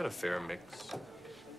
that a fair mix?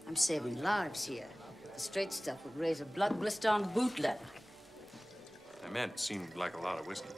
I'm saving lives here. The straight stuff would raise a blood blister on the boot leather. I meant seemed like a lot of whiskey.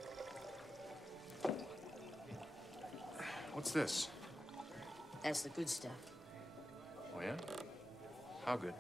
What's this? That's the good stuff. Oh, yeah? How good?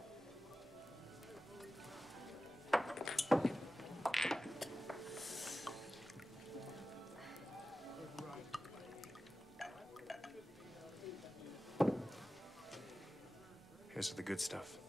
Here's the good stuff.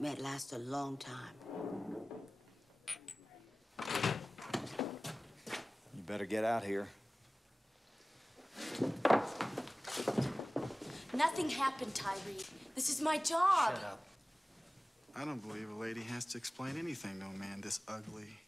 May it last a long time. You better get out here. Nothing happened, Tyree. This is my job. Shut up. I don't believe a lady has to explain anything to a man this ugly.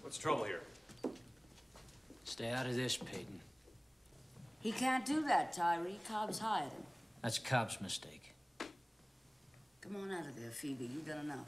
What's trouble here? Stay out of this, Paden. He can't do that, Tyree. Cobb's hired him. That's Cobb's mistake. Come on out of there, Phoebe. You've done enough.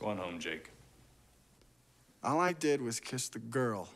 Go on home, Jake. All I did was kiss the girl.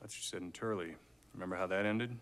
Thought you said in Turley. Remember how that ended?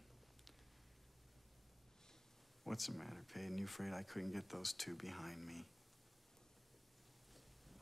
What's the matter, Paden? You afraid I couldn't get those two behind me?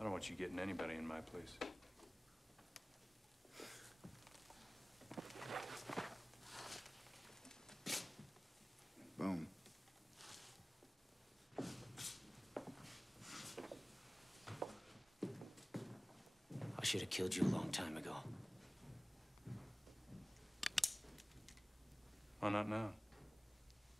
I don't want you getting anybody in my place. Boom. I should have killed you a long time ago. Why not now?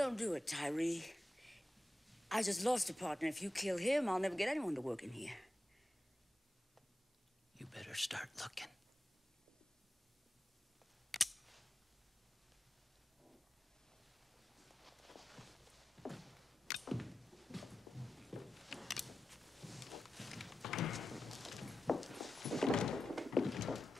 Don't do it, Tyree. I just lost a partner. If you kill him, I'll never get anyone to work in here. You better start looking.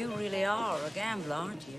You really are a gambler, aren't you?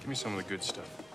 Give me some of the good stuff.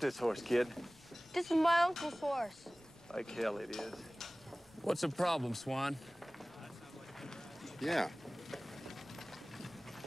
This horse, kid? This is my uncle's horse. Like hell it is. What's the problem, Swan? Yeah.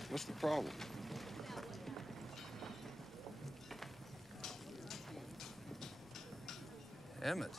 What's the problem? Emmett.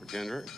McKendrick?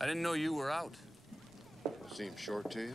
I didn't know you were out. Seems short to you?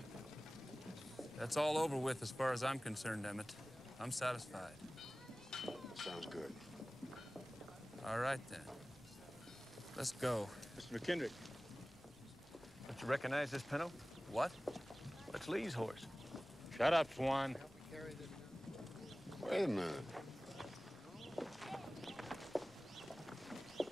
That's all over with as far as I'm concerned, Emmett. I'm satisfied. Sounds good. All right, then. Let's go. Mr. McKendrick. Don't you recognize this pinto? What? That's Lee's horse. Shut up, Swan. Wait a minute.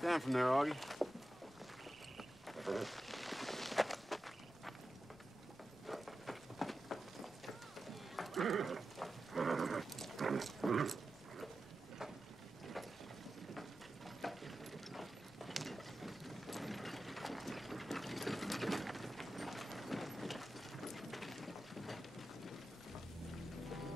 Down from there, Augie.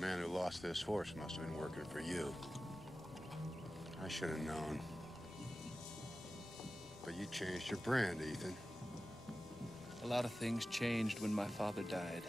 Man who lost this horse must have been working for you. I should have known. But you changed your brand, Ethan. A lot of things changed when my father died.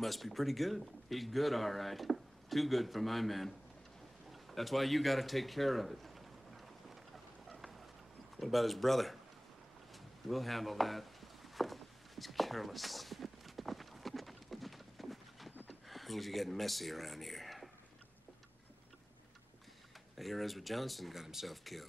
Must be pretty good. He's good, all right. Too good for my man. That's why you gotta take care of it. What about his brother? We'll handle that. He's careless. Things are getting messy around here. I hear Ezra Johnson got himself killed.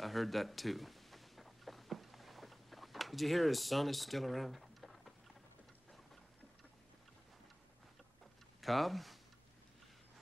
I heard that too. Did you hear his son is still around? Cobb,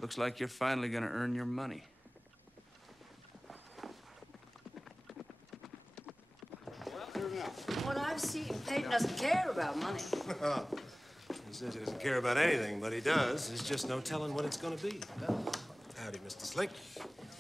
looks like you're finally gonna earn your money. Well, what I've seen, Paden doesn't care about money. He says he doesn't care about anything, but he does. There's just no telling what it's gonna be. Howdy, Mr. Slick.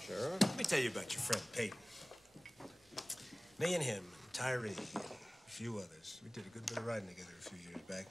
Sure. Let me tell you about your friend Paden. Me and him, and Tyree, and a few others, we did a good bit of riding together a few years back.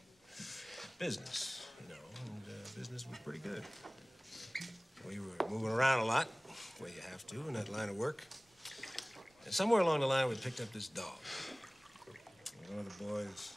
Business, you know, and business was pretty good. We were moving around a lot, the way you have to in that line of work. And somewhere along the line, we picked up this dog. One of the boys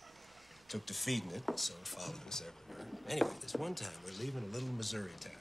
took to feeding it, so it followed us everywhere. Anyway, this one time, we're leaving a little Missouri town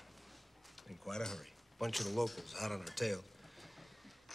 in quite a hurry. Bunch of the locals hot on our tail.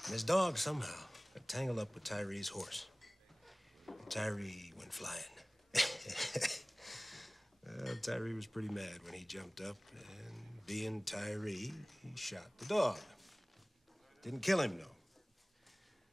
And this dog somehow got tangled up with Tyree's horse. Tyree went flying. Well, Tyree was pretty mad when he jumped up, and being Tyree, he shot the dog. Didn't kill him, though.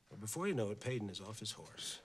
But before you know it, Paden is off his horse,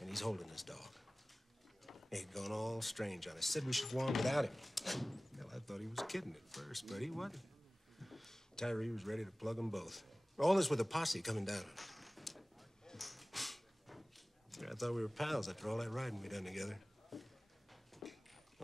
and he's holding his dog. He'd gone all strange on us. Said we should go on without him. Well, I thought he was kidding at first, but he wasn't. Tyree was ready to plug them both. All this with a posse coming down. I thought we were pals after all that riding we done together.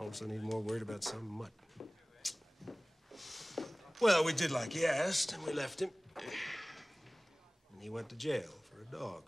All of a sudden, more worried about some mutt. Well, we did like he asked, and we left him. And he went to jail for a dog.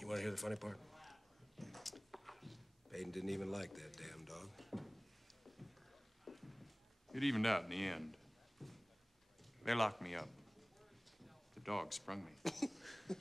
You want to hear the funny part? Paden didn't even like that damn dog. It evened out in the end. They locked me up. The dog sprung me.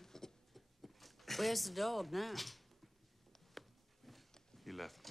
Where's the dog now? He left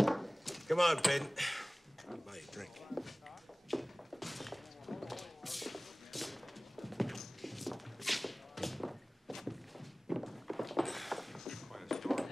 me. Come on, Ben. I'll buy you a drink. Quite a story.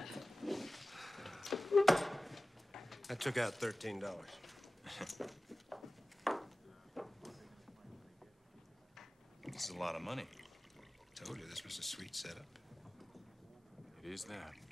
I took out thirteen dollars. This is a lot of money. I Told you this was a sweet setup. It is that.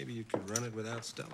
Maybe you could run it without Stella.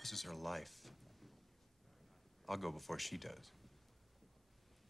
This is her life. I'll go before she does.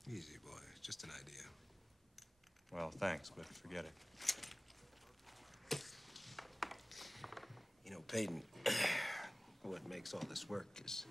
Easy, boy. It's just an idea. Well, thanks, but forget it. You know, Paden, what makes all this work is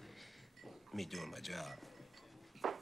me doing my job.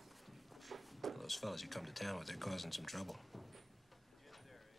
Those fellas you come to town with, they're causing some trouble.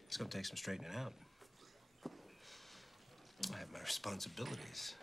It's gonna take some straightening out. Responsibilities.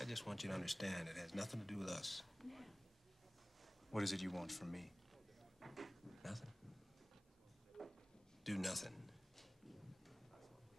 I just want you to understand it has nothing to do with us. What is it you want from me? Nothing. Do nothing.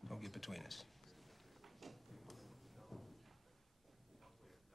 Don't get between us.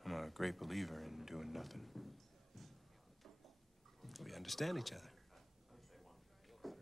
I'm a great believer in doing nothing. We understand each other.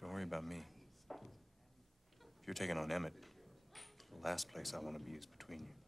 Don't worry about me. If you're taking on Emmett, the last place I want to be is between you.